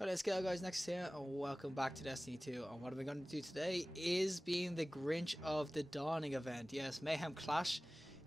But let's go guys, Nexas here, and welcome back to Destiny 2. And what are we going to do today is being the Grinch of the Dawning event. Yes, Mayhem Clash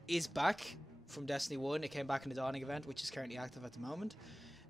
is back from Destiny 1. It came back in the Dawning event, which is currently active at the moment.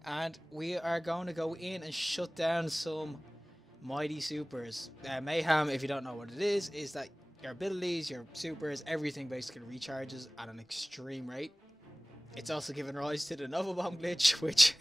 And we are going to go in and shut down some mighty supers. Uh, Mayhem, if you don't know what it is, is that your abilities, your supers, everything basically recharges at an extreme rate. It's also given rise to the Nova Bomb glitch, which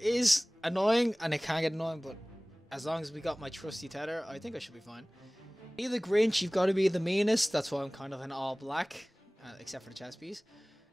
is annoying and it can get annoying, but as long as we got my trusty tether, I think I should be fine. Be the Grinch, you've got to be the meanest. That's why I'm kind of in all black, uh, except for the chest piece.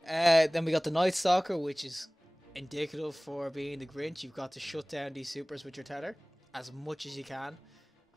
Uh, then we got the Night Stalker, which is indicative for being the Grinch. You've got to shut down these supers with your tether as much as you can.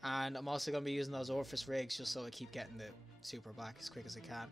And I'm also going to be using those Orpheus rigs just so I keep getting the super back as quick as I can.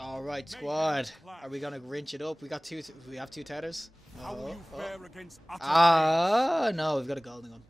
All right, squad. Are we gonna Grinch it up? We got two. we have two tethers. How Oh, oh. fare against utter Ah, no, we've got a golden one.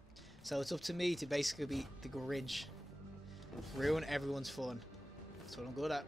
So it's up to me to basically be the Grinch. Ruin everyone's fun. That's what I'm good at.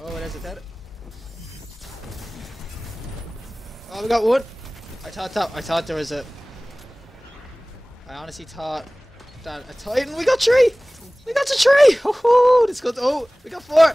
Oh, there's a tether. Oh, we got one. I thought that. I thought there was a. I honestly thought that a Titan. We got three. We got a three. Oh, let's go. Oh, we got four.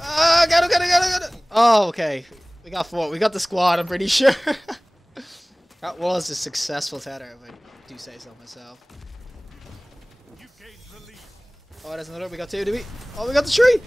Ah, got it, got it, got it, got it. Oh, okay. We got four. We got the squad. I'm pretty sure. that was a successful tether, if I do say so myself. Oh, there's another. We got two, do we? Oh, we got the three.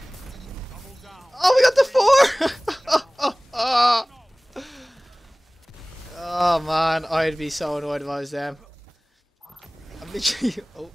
Oh, we got the four. oh, oh, man, I'd be so annoyed if I was them. I'm literally. Oh.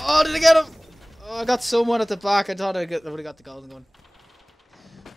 Oh, did I get him? Oh, I got someone at the back. I thought I would have got the golden one.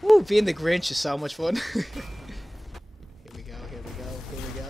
Woo, being the Grinch is so much fun. here we go, here we go, here we go.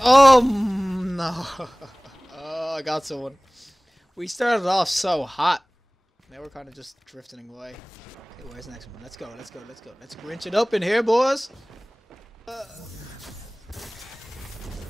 Oh, mm, no. Oh, I got someone. We started off so hot. Now we're kind of just drifting away. Okay, where's the next one? Let's go, let's go, let's go. Let's Grinch it up in here, boys. Uh,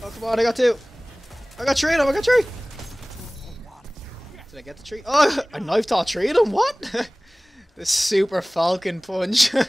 oh, come on, I got two. I got three of them, I got three. Did I get the tree? Oh, I knifed all three of them. What? the super falcon punch. uh,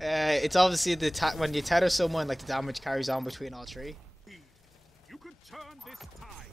it's obviously the ta when you tether someone, like the damage carries on between all three. You could turn this tide.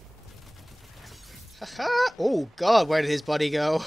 Oh god, where did his body go?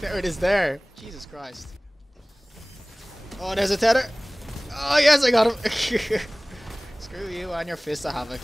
there it is there. Jesus Christ. Oh, there's a tether. Oh yes, I got him. Screw you and your fist of havoc.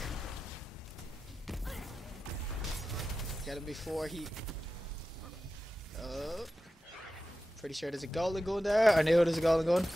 Get him before he. Oh. Pretty sure there's a golden gun there. I knew there's a golden gun.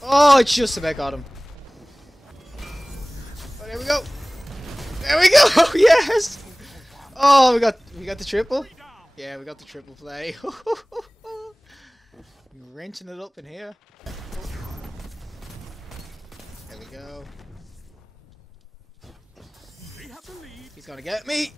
Oh, it's just about got him. Oh, there we go. There we go. Oh, yes. Oh, we got we got the triple. Yeah, we got the triple play. Wrenching it up in here. There we go. He's gonna get me.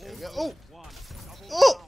There we go. Oh. Oh.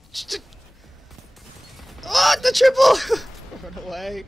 Oh, the triple. Run away.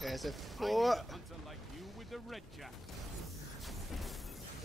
There's a four.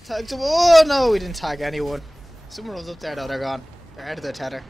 Tagged him. Oh no, we didn't tag anyone. Someone was up there though. They're gone. They're out of their tether.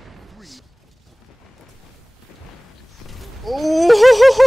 Oh,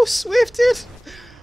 Oh, swifted!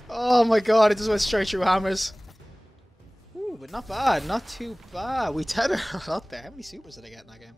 Oh my god, it just went straight through hammers. Ooh, but not bad, not too bad. We tethered a lot there. How many supers did I get in that game?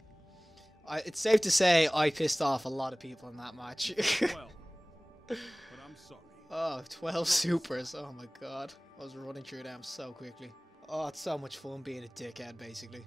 I, it's safe to say I pissed off a lot of people in that match. Well, but I'm sorry. oh, 12 supers. Oh my god. I was running through them so quickly. Oh, it's so much fun being a dickhead, basically.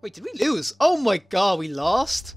Wait, did we lose? Oh my god, we lost?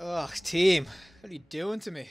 Ugh, team. What are you doing to me?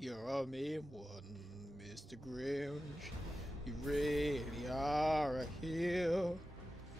You're a mean one, Mr. Grinch. You really are a heel.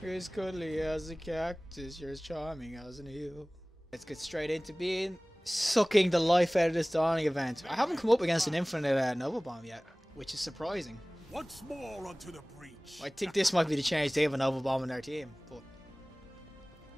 You're as cuddly as a cactus. You're as charming as an eel. Let's get straight into being sucking the life out of this Dawning event. I haven't come up against an infinite uh, Nova Bomb yet, which is surprising. Once more onto the breach. I think this might be the change. They have a Nova Bomb in their team, but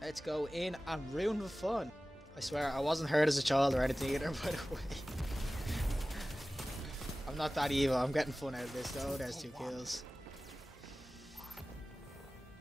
let's go in and ruin the fun. I swear, I wasn't hurt as a child or anything either, by the way. I'm not that evil. I'm getting fun out of this though. There's two kills.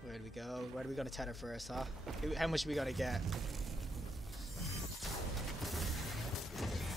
Where do we go? Where are we gonna tether first, huh? How much are we gonna get?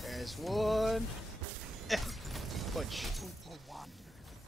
There's one. Punch.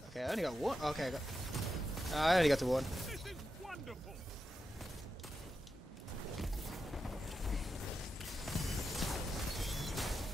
Okay, I only got one. Okay, I, got... I only got the one. This is wonderful.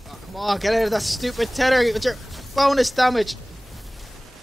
Oh, come on, get out of that stupid tether with your bonus damage.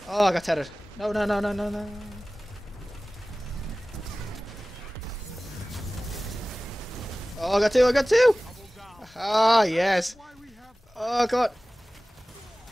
Oh, I got tethered. No, no, no, no, no, no. Oh, I got two, I got two. Ah, yes. Oh, God.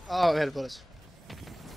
Oh, I had bullets.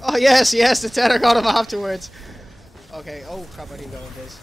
Oh, yes, yes, the tether got him afterwards. Okay, oh, crap, I didn't go with this.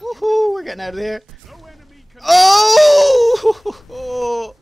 Woohoo, we're getting out of here. Can Oh!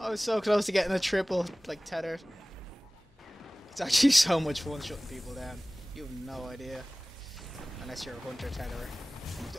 I was so close to getting a triple, like tether. It's actually so much fun shutting people down. You have no idea. Unless you're a hunter tetherer.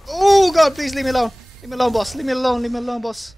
Oh god, please leave me alone. Leave me alone, boss. Leave me alone. Leave me alone, boss.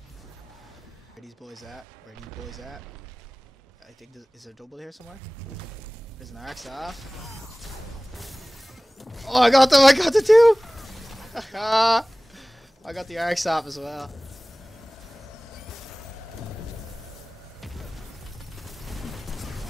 Where are these boys at? Where are these boys at? I think is there a double here somewhere? There's an arc off. Oh, I got them. I got the two. I got the arc staff as well.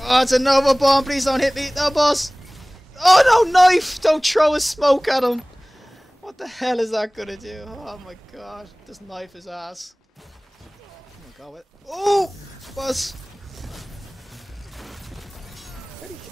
Oh, it's a Nova bomb. Please don't hit me. No, boss. Oh, no, knife. Don't throw a smoke at him. What the hell is that going to do? Oh, my God. This knife is ass. Oh, my God. What? Oh, boss.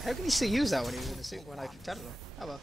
How can he still use that when he was in the suit when I protected him? How about?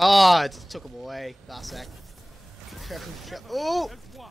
Ah, it took him away go. Oh! That's what.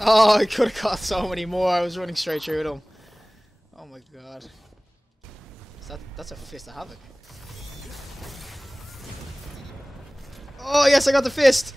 Oh, I could have got so many more. I was running straight through them. Oh my god. That that's a fist of havoc. Oh yes, I got the fist.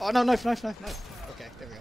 Oh no, knife, knife, knife, knife. Okay, there we go.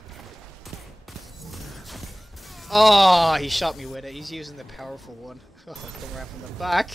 Oh, he shot me with it. He's using the powerful one. Oh, come around from the back.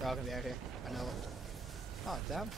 They're all gonna be out here. I know. Oh damn.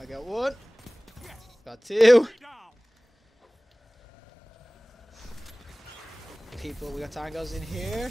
I got one. Got two. People, we got tangos in here.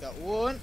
Got one.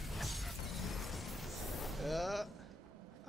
Uh,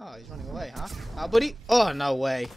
oh, he's running away, huh? Ah, buddy. Oh, no way.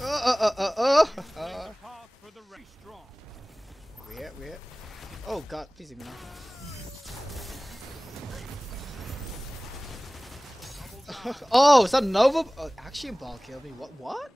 Uh, uh, uh, uh, uh. the. Where, where? Oh, God, please me Double oh, is that Nova? Oh, action ball killed me. What? What?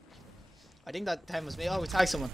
I think that time was me. Oh, we tagged someone.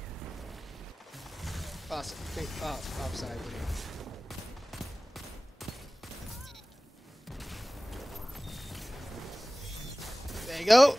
Oh, s- wait, oh. There you go.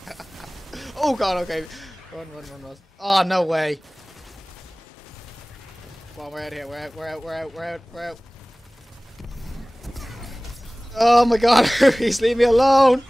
oh god, okay. Run, run, run, run. Oh, no way. Come on, we're out here. We're out, we're out, we're out, we're out, we're out. Oh my god, please leave me alone.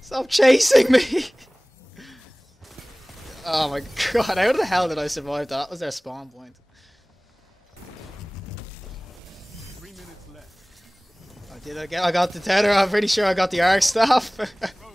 Stop chasing me. Oh my god, how the hell did I survive that? That was their spawn point. Three minutes left. I did I get I got the tether, I'm pretty sure I got the arc staff.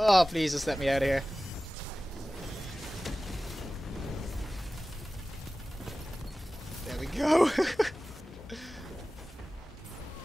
Oh please just let me out of here. There we go.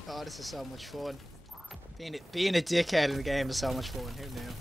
oh this is so much fun. Being a, being a dickhead in the game is so much fun, who knew?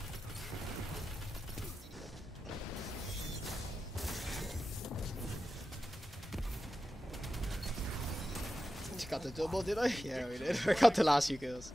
Got the double, did I? Yeah, we did. I got the last few kills.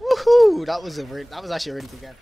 Woohoo! That was a that was actually a really good game.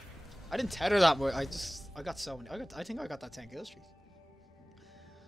I didn't tether that much. I just I got so many. I got I think I got that 10 kill streak.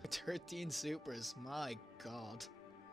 13 supers. My god.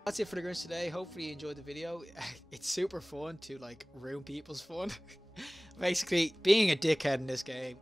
That's it for the Grinch today. Hopefully you enjoyed the video. It's super fun to like ruin people's fun. Basically, being a dickhead in this game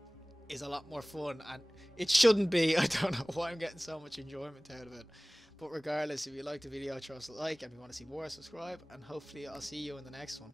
is a lot more fun and it shouldn't be. I don't know why I'm getting so much enjoyment out of it. But regardless, if you liked the video, us a like, and if you want to see more, subscribe, and hopefully I'll see you in the next one.